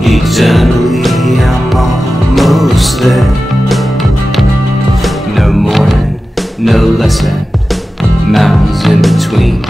Eternally, I'm almost there. No more and no less and mountains in between.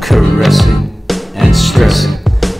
Caressing and stressing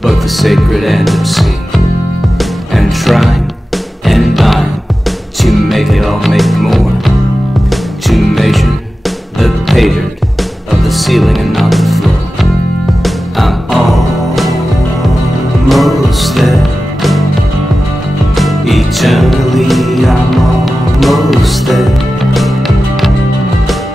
both the sacred and obscene.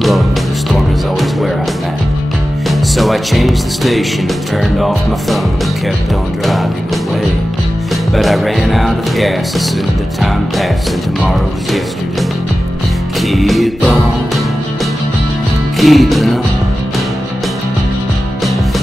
Blowing the storm is always where I'm at? So I changed the station and turned off my phone and kept on driving away. But I ran out of gas as soon as the time passed and tomorrow was yesterday. Keep on, keeping on.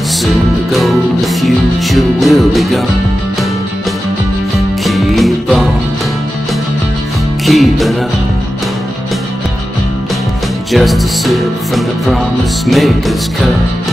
Soon the gold, the future will be gone. Keep on, keeping up. Just a sip from the promise maker's cup.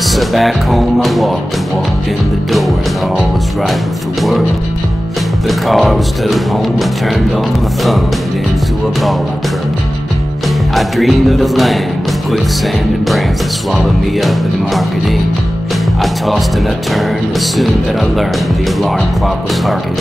So back home I walked and walked in the door and all was right with the world. The car was towed home, I turned on my phone and into a ball I curled. I dreamed of a land with quicksand and brands that swallowed me up in marketing. I tossed and I turned and soon that I learned the alarm clock was harking.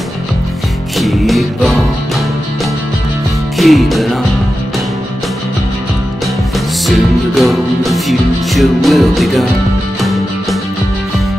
Keep on, keeping on. Soon the gold, the future will be gone.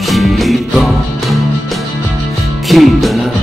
Keep on, keeping up.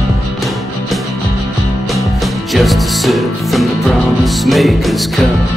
Just a sip from the promise maker's cup.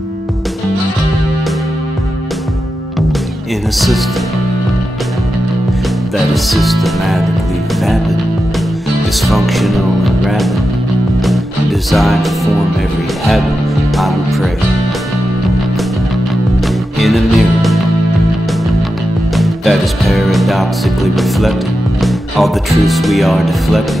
All the truths we are deflecting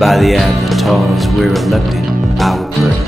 by the avatars we're electing. I will pray.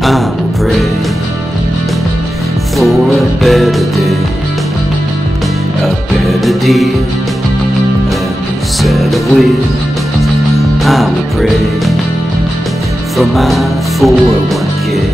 I will pray for a better day, a better deal, a new set of wheels. I will pray for my 401k,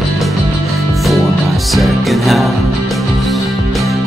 for my second house,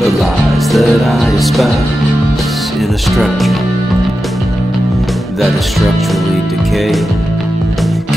the lies that I espouse in a structure that is structurally decayed,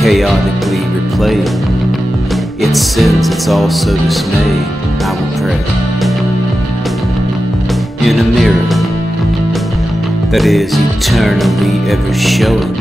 chaotically replayed. Its sins, it's also dismayed. I will pray in a mirror that is eternally ever showing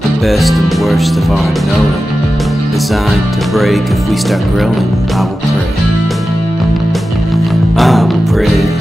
the best and worst of our knowing, designed to break if we start growing. I will pray. I will pray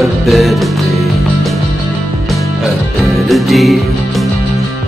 a better day, a better deal,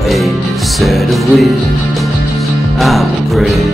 a set of wheels. I will pray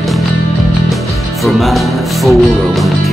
for my 401k,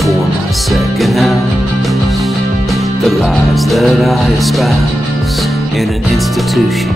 for my second house, the lies that I espouse in an institution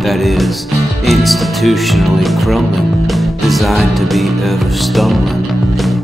that is institutionally crumbling, designed to be ever stumbling,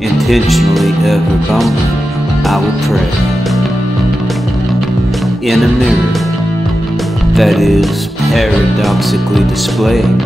intentionally ever bumbling. I will pray in a mirror that is paradoxically displaying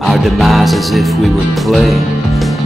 our demise as if we were playing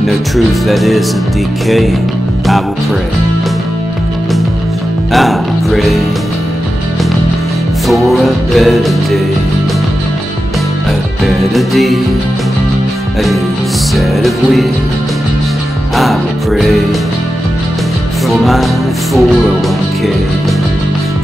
no truth that isn't decaying. I will pray. I will pray for a better day, a better deal, a new set of wheels. I will pray for my 401k,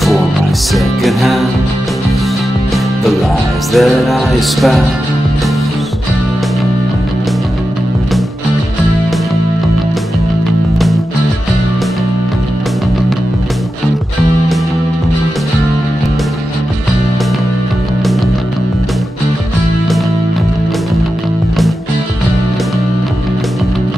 for my second house, the lies that I espouse.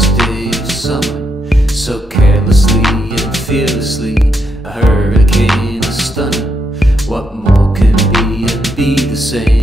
Longest day of summer. So carelessly and fearlessly, a hurricane is stunning. What more can be and be the same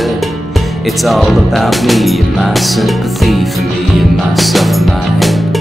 said it's all about me and my sympathy for me and myself and my head.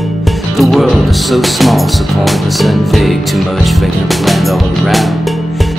The world is so small, so pointless and vague. Too much vacant land all around.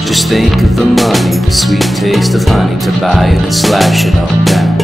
Just think of the money, the sweet taste of honey to buy it and slash it all down.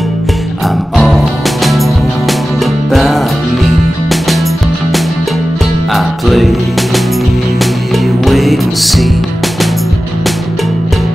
I'm all about me. I play, wait and see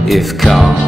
if karma's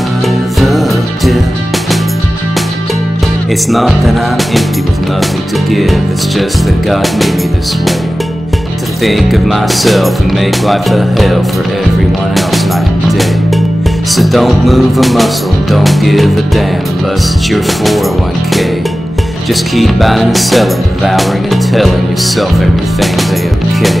It's not that I'm empty with nothing to give, it's just that God made me this way. To think of myself and make life a hell for everyone else night and day. So don't move a muscle, don't give a damn unless it's your 401k. Just keep buying and selling, devouring and telling yourself everything's a-okay.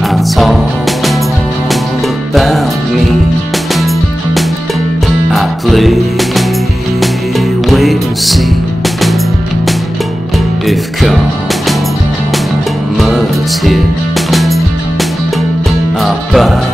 I'm all about me. I play, if karma's here. I'll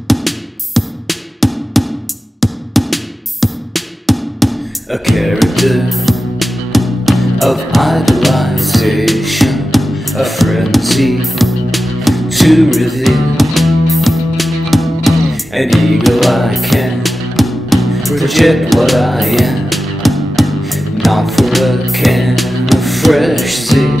a can of fresh zeal.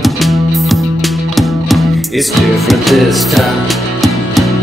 It's different this time.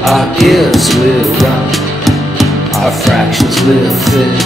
Our gifts will run, our fractions will fit.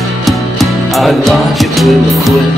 Our logic will acquit,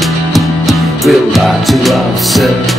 we'll lie to ourselves,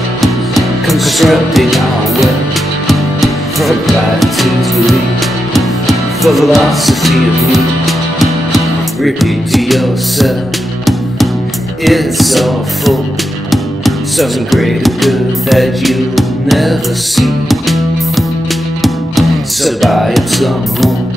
constructing our way from platitudes belief, philosophy of me. Repeat to yourself, it's all some greater good that you'll never see. So buy it some more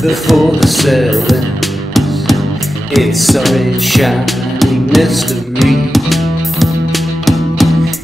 before the sale ends. It's a red shining mystery.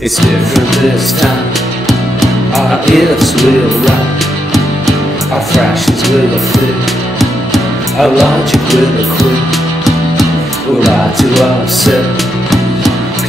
It's different this time. Our ifs will rhyme. Our fractions will fit. Our logic will acquit. We'll lie to ourselves,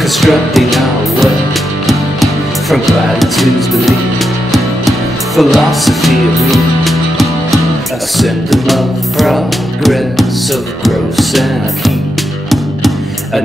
constructing our way from platitudes belief, philosophy of me a symptom of progress, of gross anarchy, a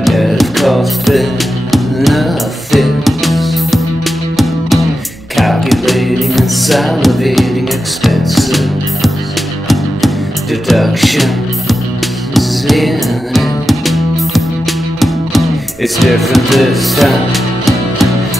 different this time.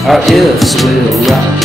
Our ifs will rhyme,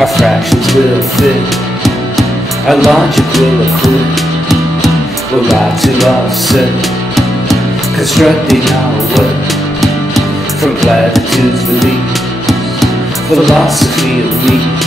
our fractions will fit. Our logic will accrue, we'll lie to ourselves, constructing our way from platitudes belief, philosophy of me.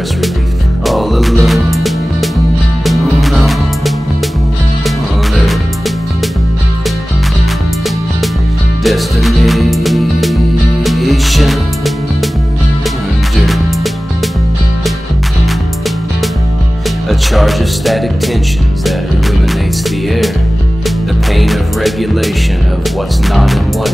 extraterrestrial.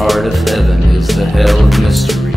heart of heaven is the hell of mystery.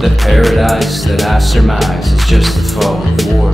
The paradise that I surmise is just the fall of war.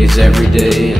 Is every day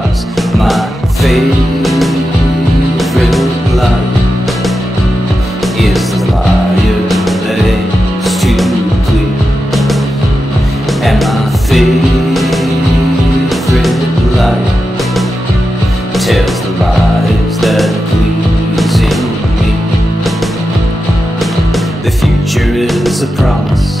a promise,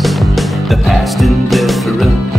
the past indifferent,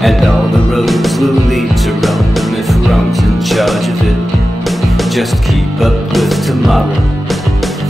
and all the roads will lead to Rome if Rome's in charge of it. Just keep up with tomorrow,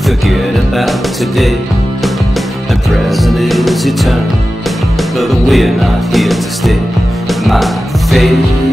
forget about today. The present is eternal, but we're not here to stay. My faith.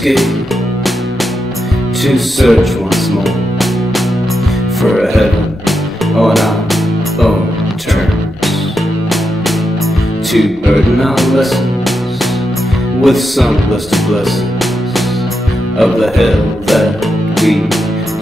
Escape to search once more for a heaven on our own terms, to burden our lessons with some list of blessings of the hell that we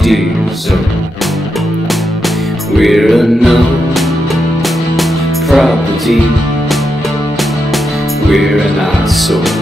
deserve. We're a unknown property. We're an eyesore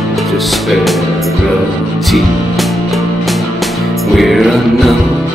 We're unknown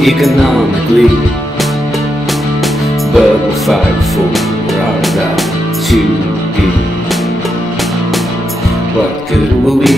economically, but we'll fight for our right to be. What good will we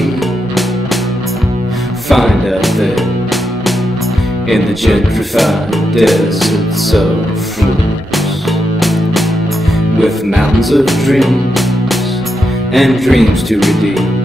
find out there in the gentrified deserts of fools with mountains of dreams and dreams to redeem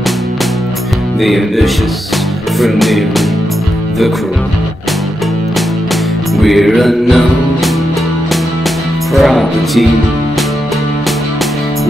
the ambitious from the cruel. We're unknown property.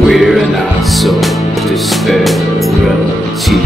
We're an eyesore disparity.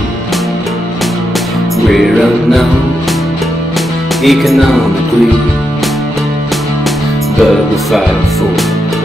We're unknown economically, but we'll fight for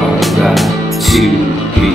our right to be.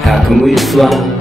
How can we fly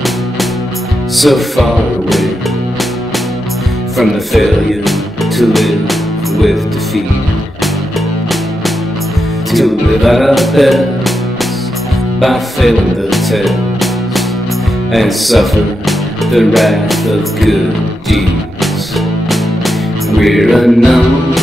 so far away from the failure to live with defeat? To live at our best by failing the test and suffer the wrath of good deeds. We're a unknown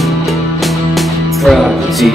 property.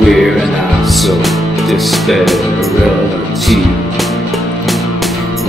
We're an eyesore disparity.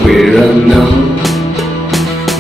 We're unknown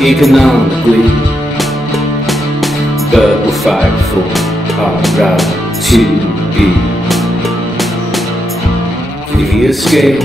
economically, but we'll fight for our right to be. We escape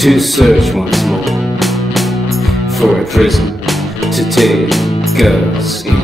to search once more. For a prison to take us in,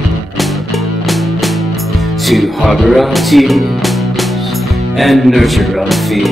to harbor our tears and nurture our fears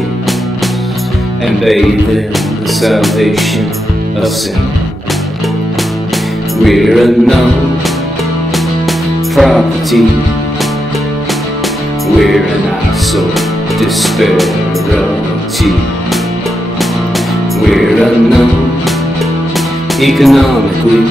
and bathe in salvation of sin. We're a unknown property. We're an eyesore disparity. We're unknown economically,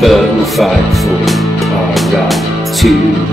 but we'll fight for our right to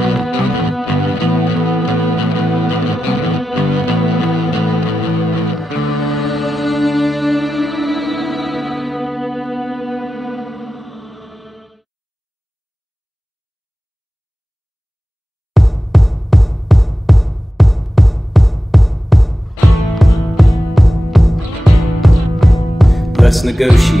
negotiate,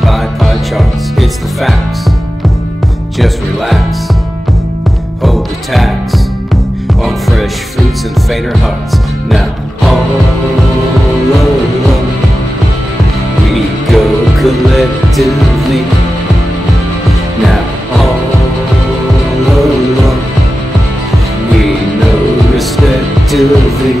respectively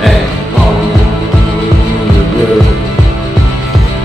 and on the road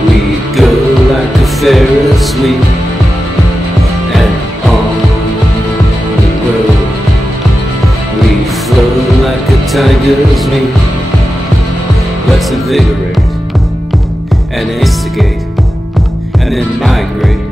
we go like a Ferris wheel. And on the road we flow like a tiger's meat let's invigorate and instigate and then migrate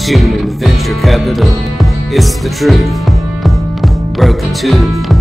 to new venture capital. It's the truth broken tooth,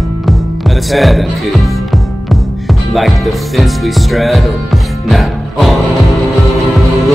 a tad uncouth, like the fence we straddle. Now all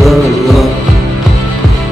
alone,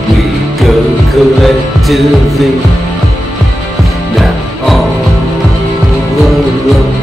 we go collectively. Now all alone,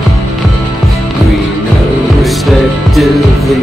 we know respectively,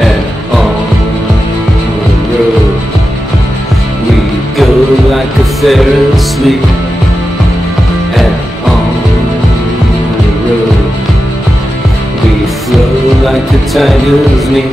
and on the road. Ferris wheel And like the tiger's knee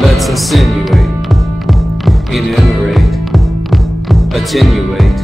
Let's insinuate, enumerate, attenuate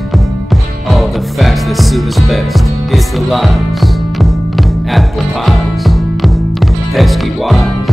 All the facts that suit us best. Is the lies, apple pies, pesky wise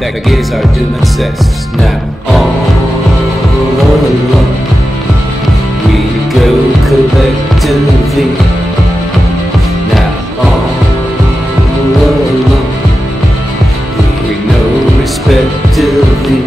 That gives our doom and cess. Now all alone We go collectively respectively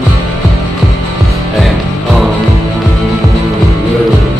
And on the road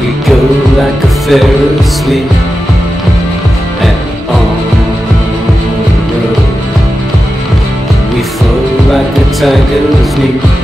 We go like a Ferris wheel. And on the road We like a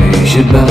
measured by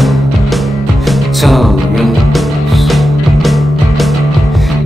tolerance.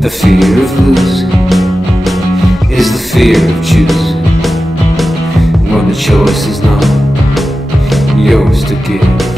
The fear of losing is the fear of choosing when the choice is not yours to give.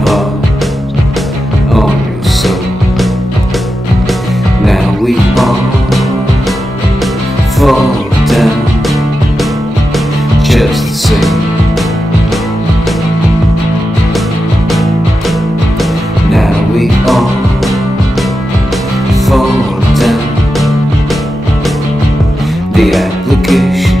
The application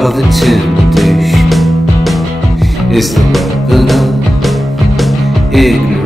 of intimidation is the weapon of ignorance.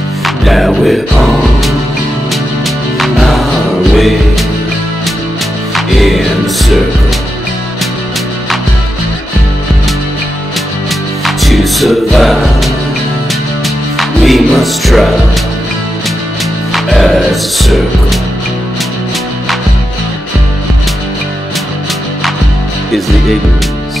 Is the ignorance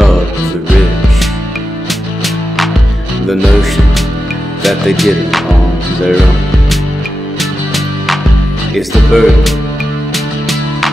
of the rich, the notion that they did it on their own, is the burden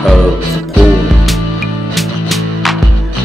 of the poor,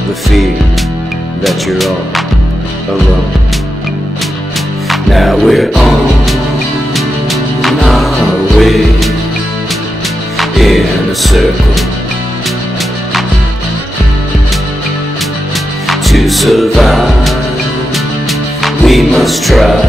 the fear that you're all alone. Now we're on our way in a circle to survive. We must try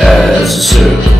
as a circle.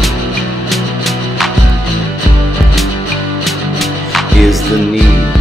Is the need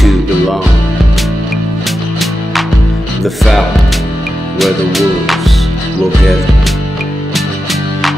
to belong the fountain where the wolves will gather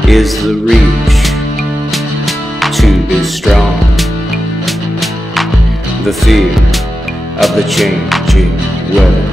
is the reach to be strong the fear of the changing weather.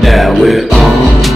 Now we're on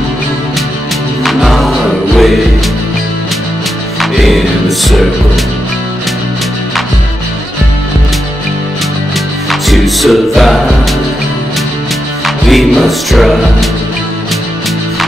our way in the circle to survive. We must try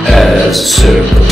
as a circle.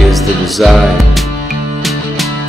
Is the desire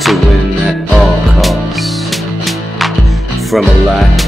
to win at all costs from a lack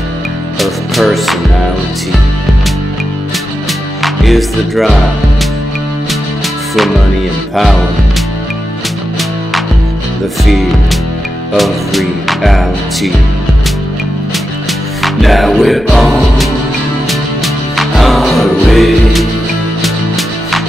of personality is the drive for money and power the fear of reality now we're on our way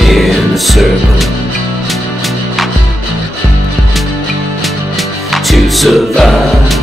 in a circle to survive.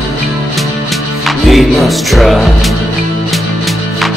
We must try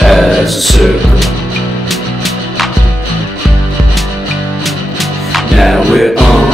as a circle. Now we're on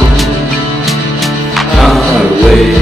our way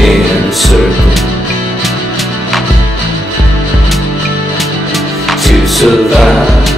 in a circle. to survive.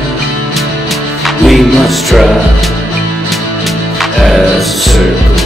We must try as a circle.